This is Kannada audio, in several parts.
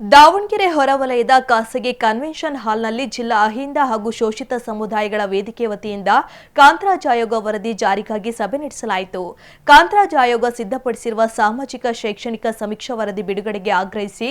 ದಾವಣಗೆರೆ ಹೊರವಲಯದ ಖಾಸಗಿ ಕನ್ವೆನ್ಷನ್ ಹಾಲ್ನಲ್ಲಿ ಜಿಲ್ಲಾ ಅಹಿಂದ ಹಾಗೂ ಶೋಷಿತ ಸಮುದಾಯಗಳ ವೇದಿಕೆ ವತಿಯಿಂದ ಕಾಂತರಾಜ್ ಆಯೋಗ ವರದಿ ಜಾರಿಗಾಗಿ ಸಭೆ ನಡೆಸಲಾಯಿತು. ಕಾಂತರಾಜ್ ಆಯೋಗ ಸಿದ್ಧಪಡಿಸಿರುವ ಸಾಮಾಜಿಕ ಶೈಕ್ಷಣಿಕ ಸಮೀಕ್ಷಾ ವರದಿ ಬಿಡುಗಡೆಗೆ ಆಗ್ರಹಿಸಿ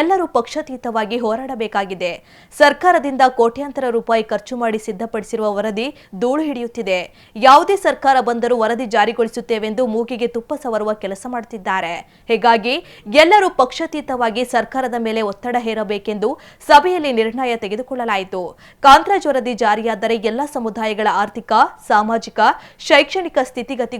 ಎಲ್ಲರೂ ಪಕ್ಷಾತೀತವಾಗಿ ಹೋರಾಡಬೇಕಾಗಿದೆ. ಸರ್ಕಾರದಿಂದ ಕೋಟ್ಯಾಂತರ ರೂಪಾಯಿ ಖರ್ಚು ಮಾಡಿ ಸಿದ್ಧಪಡಿಸಿರುವ ವರದಿ ಧೂಳು ಹಿಡಿಯುತ್ತಿದೆ. ಯಾವುದೇ ಸರ್ಕಾರ ಬಂದರೂ ವರದಿ ಜಾರಿಗೊಳಿಸುತ್ತೇವೆಂದು ಮೂಗಿಗೆ ತುಪ್ಪ ಸವರುವ ಕೆಲಸ ಮಾಡುತ್ತಿದ್ದಾರೆ. ಹೀಗಾಗಿ ಎಲ್ಲರೂ ಪಕ್ಷಾತೀತವಾಗಿ ಸರ್ಕಾರದ ಮೇಲೆ ಒತ್ತಡ ಹೇರಬೇಕೆಂದು ಸಭೆಯಲ್ಲಿ ನಿರ್ಣಯ ತೆಗೆದುಕೊಳ್ಳಲಾಯಿತು. ಕಾಂತ್ರಾಜ್ ವರದಿ ಜಾರಿಯಾದರೆ ಎಲ್ಲ ಸಮುದಾಯಗಳ ಆರ್ಥಿಕ, ಸಾಮಾಜಿಕ, ಶೈಕ್ಷಣಿಕ ಸ್ಥಿತಿಗತಿ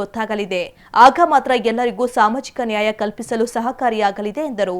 ಗೊತ್ತಾಗಲಿದೆ. ಆಗ ಮಾತ್ರ ಎಲ್ಲರಿಗೂ ಸಾಮಾಜಿಕ ನ್ಯಾಯ ಕಲ್ಪಿಸಲು ಸಹಕಾರಿಯಾಗಲಿದೆ ಎಂದರು.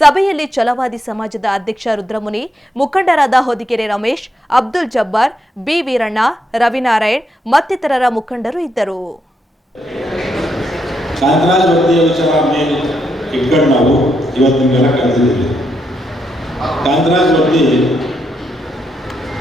ಸಭೆಯಲ್ಲಿ ಛಲವಾದಿ ಸಮಾಜದ ಅಧ್ಯಕ್ಷ ರುದ್ರಮುನಿ, ಮುಖಂಡರಾದ ಹೊದಿಗೆರೆ ರಮೇಶ್, ಅಬ್ದುಲ್ ಜಬ್ಬಾರ್, ಬಿ ವೀರಣ್ಣ, ರವಿನಾರಾಯಣ್ ಮತ್ತಿತರರ ಮುಖಂಡರು ಇದ್ದರು. ಕಾಂತರಾಜ್ ವರದಿಯ ವಿಚಾರ ಮೇಲೆ ಇಟ್ಕೊಂಡು ನಾವು ಇವತ್ತು ನಿಮಗೆಲ್ಲ ಕರೆದಿದ್ದೀವಿ ಕಾಂತರಾಜ್ ವರದಿ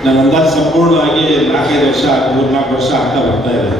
ನನ್ನ ಅಂದಾಜು ಸಂಪೂರ್ಣವಾಗಿ ನಾಲ್ಕೈದು ವರ್ಷ, ಮೂರ್ನಾಲ್ಕು ವರ್ಷ ಆಗ್ತಾ ಬರ್ತಾ ಇದೆ.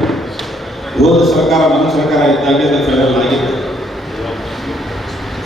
ಹೋದ ಸರ್ಕಾರ, ನಮ್ಮ ಸರ್ಕಾರ ಇದ್ದಾಗ ಫೆಡರಲ್ ಆಗಿತ್ತು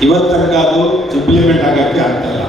ಇವತ್ತು ತನಕ ಅದು ಇಂಪ್ಲಿಮೆಂಟ್ ಆಗೋಕ್ಕೆ ಆಗ್ತಾ ಇಲ್ಲ.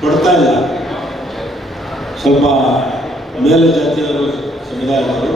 ಕೊಡ್ತಾ ಇಲ್ಲ. ಸ್ವಲ್ಪ ಮೇಲು ಜಾತಿಯವರು, ಸಮುದಾಯದವರು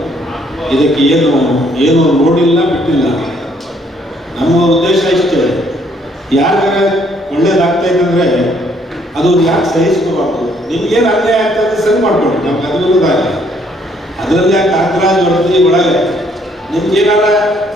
ಇದಕ್ಕೆ ಏನು ಏನು ನೋಡಿಲ್ಲ, ಬಿಟ್ಟಿಲ್ಲ. ನಮ್ಮ ಉದ್ದೇಶ ಇಷ್ಟೇ. ಯಾರಿಗಾರ ಒಳ್ಳೇದಾಗ್ತಾ ಇದ್ದಂದ್ರೆ ಅದು ಯಾಕೆ ಸಹಿಸ್ಕೋಬಾರ್ದು ನಿಮ್ಗೇನು ಅನ್ಯಾಯ ಆಗ್ತದೆ ಸರಿ ಮಾಡ್ಕೊಳ್ಳಿ. ನಮ್ಗೆ ಅದು ವಿರೋಧ ಇಲ್ಲ ಅದರಲ್ಲಿ ಆ ಕಾಂತರಾಜ್ ವರದಿ ಒಳಗೆ ನಿಮ್ಗೇನಾರ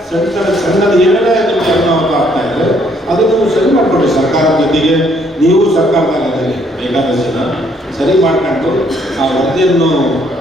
ಸಣ್ಣ ಸಣ್ಣ ಸಣ್ಣದು ಏನಾರ ನಿಮ್ಗೆ ಅನಾಹುತ ಆಗ್ತಾ ಇದ್ರೆ ಅದು ನೀವು ಸರಿ ಮಾಡ್ಕೊಳ್ಳಿ ಸರ್ಕಾರದ ಜೊತೆಗೆ. ನೀವು ಸರ್ಕಾರದಲ್ಲಿ ಬೇಕಾದಷ್ಟು ಜನ ಸರಿ ಮಾಡ್ಕೊಂಡು ಆ ವರದಿಯನ್ನು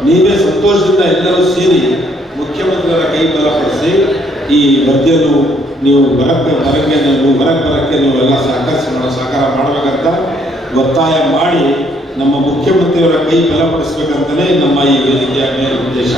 ನೀವೇ ಸಂತೋಷದಿಂದ ಎಲ್ಲರೂ ಸೇರಿ ಮುಖ್ಯಮಂತ್ರಿಗಳ ಕೈ ಬಲಪಡಿಸಿ ಈ ವರದಿಯನ್ನು ನೀವು ಬರಕ್ಕೆ ಬರಕ್ಕೆ, ನೀವು ಬರಕ್ಕೆ ಬರಕ್ಕೆ ನೀವೆಲ್ಲ ಸಹಕರಿಸಿ ಮಾಡೋ ಒತ್ತಾಯ ಮಾಡಿ ನಮ್ಮ ಮುಖ್ಯಮಂತ್ರಿಯವರ ಕೈ ಬಲಪಡಿಸ್ಬೇಕಂತಲೇ ನಮ್ಮ ಈ ವೇದಿಕೆಯ ಮೇಲೆ ಉದ್ದೇಶ.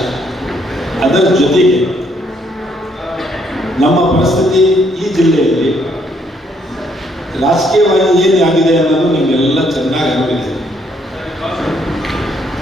ಅದರ ಜೊತೆಗೆ ನಮ್ಮ ಪರಿಸ್ಥಿತಿ ಈ ಜಿಲ್ಲೆಯಲ್ಲಿ ರಾಜಕೀಯವಾಗಿ ಏನು ಆಗಿದೆ ಅನ್ನೋದು ನಿಮಗೆಲ್ಲ ಚೆನ್ನಾಗಿ ಅನುಭವಿಸಿದೆ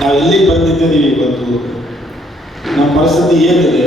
ನಾವು ಎಲ್ಲಿ ಬಂದಿದ್ದೇವೆ ಇವತ್ತು ನಮ್ಮ ಪರಿಸ್ಥಿತಿ ಏನಿದೆ?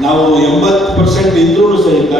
ನಾವು ಎಂಬತ್ತು ಪರ್ಸೆಂಟ್ ಇದ್ರೂ ಸಹಿತ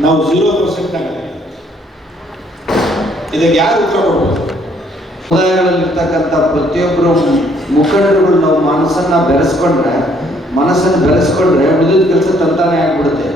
ನಾವು ಜೀರೋ ಪರ್ಸೆಂಟ್ ಆಗಿದೆ ಇದಕ್ಕೆ ಯಾರು ಉತ್ತರ ಕೊಡ್ಬೋದು? ಸಮುದಾಯಗಳಲ್ಲಿರ್ತಕ್ಕಂಥ ಪ್ರತಿಯೊಬ್ಬರು ಮುಖಂಡರುಗಳು ನಾವು ಮನಸ್ಸನ್ನು ಬೆರೆಸ್ಕೊಂಡ್ರೆ ಮನಸ್ಸನ್ನು ಬೆರೆಸ್ಕೊಂಡ್ರೆ ಉಳಿದ ಕೆಲಸ ತಂತಾನೆ ಆಗ್ಬಿಡುತ್ತೆ.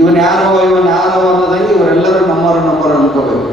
ಇವನ್ ಯಾರವ ಇವನ್ ಯಾರವ ಅನ್ನೋದಂಗೆ ಇವರೆಲ್ಲರೂ ನಮ್ಮವರು ನಮ್ಮವರು ಅನ್ಕೋಬೇಕು.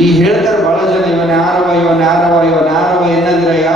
ಈ ಹೇಳ್ತಾರೆ ಬಹಳ ಜನ, ಇವನ್ ಯಾರವ ಇವನ್ ಯಾರವ ಇವನ್ ಯಾರವ ಏನಂದ್ರಯ್ಯ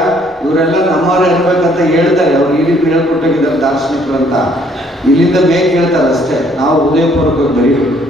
ಇವರೆಲ್ಲ ನಮ್ಮವರೇ ಇರ್ಬೇಕಂತ ಹೇಳ್ತಾರೆ. ಅವ್ರು ಇಲ್ಲಿ ಹೇಳ್ಕೊಟ್ಟೋಗಿದ್ದಾರೆ ದಾರ್ಶನಿಕರು ಅಂತ. ಇಲ್ಲಿಂದ ಬೇಕು ಹೇಳ್ತಾರೆ ಅಷ್ಟೇ. ನಾವು ಉದಯಪೂರ್ವಕ ಬರೀಬೇಕು.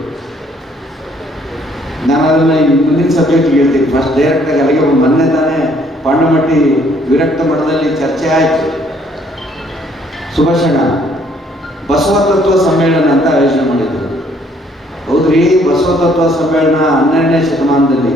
ನಾನು ಅದನ್ನ ಮುಂದಿನ ಸಬ್ಜೆಕ್ಟ್ ಹೇಳ್ತೀನಿ. ಫಸ್ಟ್ ಡೈರೆಕ್ಟ್ ಆಗಿ ಅಲ್ಲಿಗೆ ಮೊನ್ನೆ ತಾನೇ ಪಾಂಡಮಟ್ಟಿ ವಿರಕ್ತ ಮಠದಲ್ಲಿ ಚರ್ಚೆ ಆಯ್ತು. ಸುಭಾಷಣ ಬಸವ ತತ್ವ ಸಮ್ಮೇಳನ ಅಂತ ಆಯೋಜನೆ ಮಾಡಿದ್ರು. ಹೌದ್ರಿ ಬಸವ ತತ್ವ ಸಮ್ಮೇಳನ ಹನ್ನೆರಡನೇ ಶತಮಾನದಲ್ಲಿ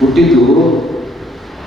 ಹುಟ್ಟಿದ್ದು.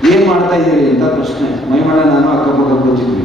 ಏನು ಮಾಡ್ತಾ ಇದ್ದೀರಿ ಅಂತ ಪ್ರಶ್ನೆ. ಮೈಮಾಡ ನಾನು ಅಕ್ಕಪಕ್ಕ ಕೂತಿದ್ವಿ.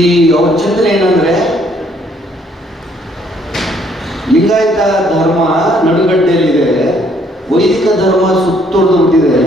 ಈ ಅವ್ರ ಚಿಂತನೆ ಏನಂದ್ರೆ ಲಿಂಗಾಯತ ಧರ್ಮ ನಡುಗಡ್ಡೆಯಲ್ಲಿದೆ. ವೈದಿಕ ಧರ್ಮ ಸುತ್ತೊಡೆದು ಬಿಟ್ಟಿದೆ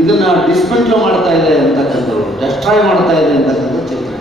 ಇದನ್ನ ಡಿಸ್ಮೆಂಟ್ಲ್ ಮಾಡ್ತಾ ಇದೆ ಅಂತಕ್ಕಂಥವ್ರು ಡೆಸ್ಟ್ರಾಯ್ ಮಾಡ್ತಾ ಇದೆ ಅಂತಕ್ಕಂಥ ಚಿಂತನೆ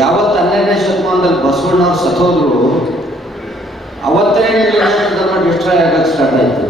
ಯಾವತ್ತು ಹನ್ನೆರಡನೇ ಶತಮಾನದಲ್ಲಿ ಬಸವಣ್ಣ ಸತೋದ್ರು ಅವತ್ತೇ ಲಿಂಗಾಯತ ಧರ್ಮ ಡಿಸ್ಟ್ರಾಯ್ ಆಗಕ್ಕೆ ಸ್ಟಾರ್ಟ್ ಆಯಿತು.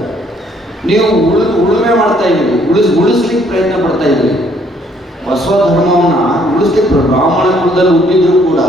ನೀವು ಉಳು, ಉಳುಮೆ ಮಾಡ್ತಾ ಇದ್ದೀರಿ, ಉಳಿಸ್, ಉಳಿಸ್ಲಿಕ್ಕೆ ಪ್ರಯತ್ನ ಪಡ್ತಾ ಇದ್ದೀರಿ. ಬಸವ ಧರ್ಮವನ್ನು ಉಳಿಸ್ಲಿಕ್ಕೆ ಬ್ರಾಹ್ಮಣ ಕುಲದಲ್ಲಿ ಹುಟ್ಟಿದ್ರು ಕೂಡ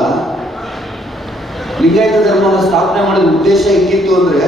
ಲಿಂಗಾಯತ ಧರ್ಮವನ್ನು ಸ್ಥಾಪನೆ ಮಾಡಿದ ಉದ್ದೇಶ ಹೆಂಗಿತ್ತು ಅಂದ್ರೆ,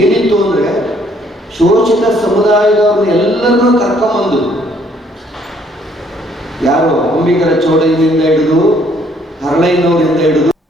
ಏನಿತ್ತು ಅಂದ್ರೆ ಶೋಷಿತ ಸಮುದಾಯದವ್ರನ್ನ ಎಲ್ಲರನ್ನೂ ಕರ್ಕೊಂಬಂದು, ಯಾರು ಅಂಬಿಕರ ಚೌಡಯ್ಯನಿಂದ ಹಿಡಿದು ಹರಳಯ್ಯನವರಿಂದ ಹಿಡಿದು